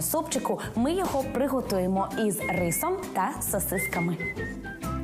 Супчику ми його приготуємо із рисом та сосисками.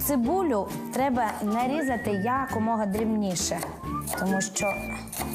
Цибулю треба нарізати якомога дрібніше, тому що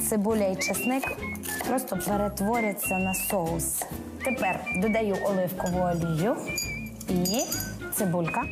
цибуля і чесник просто перетворяться на соус. Тепер додаю оливкову олію і цибулька.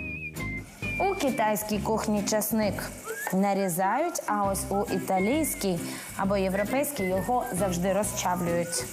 У китайській кухні чесник нарізають, а ось у італійській або європейській його завжди розчавлюють.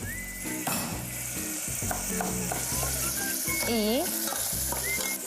І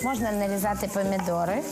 можна нарізати помідори.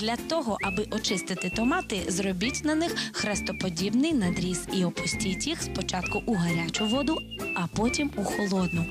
Для того, аби очистити томати, зробіть на них хрестоподібний надріз і опустіть їх спочатку у гарячу воду, а потім у холодну.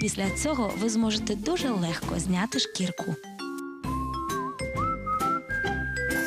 Після цього ви зможете дуже легко зняти шкірку.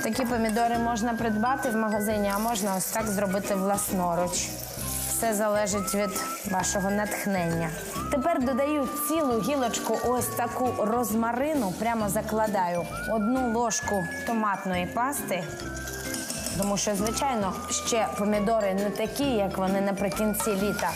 Такі помідори можна придбати в магазині, а можна ось так зробити власноруч. Все залежить від вашого натхнення. Тепер додаю цілу гілочку ось таку розмарину, прямо закладаю одну ложку томатної пасти. Тому що, звичайно, ще помідори не такі, як вони наприкінці літа,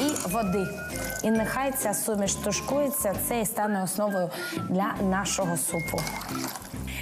і води. І нехай ця суміш тушкується, це і стане основою для нашого супу.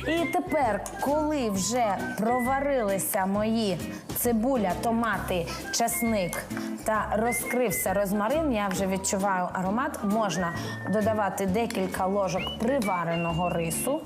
І тепер, коли вже проварилися мої цибуля, томати, часник та розкрився розмарин, я вже відчуваю аромат, можна додавати декілька ложок привареного рису.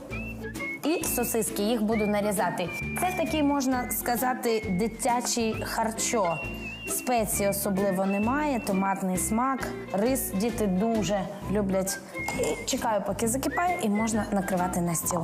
І сосиски їх буду нарізати. Це такий, можна сказати, дитячий харчо. Спеції особливо немає, томатний смак, рис діти дуже люблять. Чекаю, поки закипає, і можна накривати на стіл.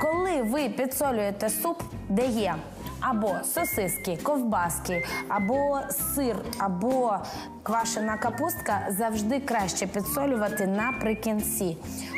Коли ви підсолюєте суп, де є або сосиски, ковбаски, або сир, або квашена капустка, завжди краще підсолювати наприкінці,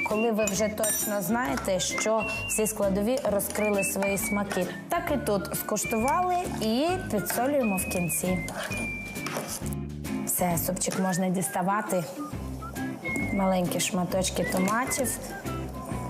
коли ви вже точно знаєте, що всі складові розкрили свої смаки. Так і тут скуштували і підсолюємо в кінці. Все, супчик можна діставати. Маленькі шматочки томатів,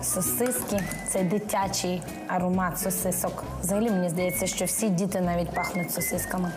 сосиски. Це дитячий аромат сосисок. Взагалі мені здається, що всі діти навіть пахнуть сосисками.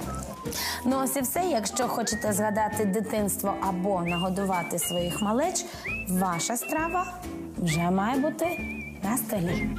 Ну ось і все. Якщо хочете згадати дитинство або нагодувати своїх малеч, ваша страва вже має бути на столі.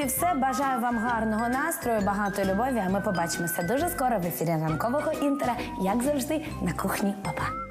І все. Бажаю вам гарного настрою, багато любові. А ми побачимося дуже скоро в ефірі ранкового інтера, як завжди, на кухні Папа.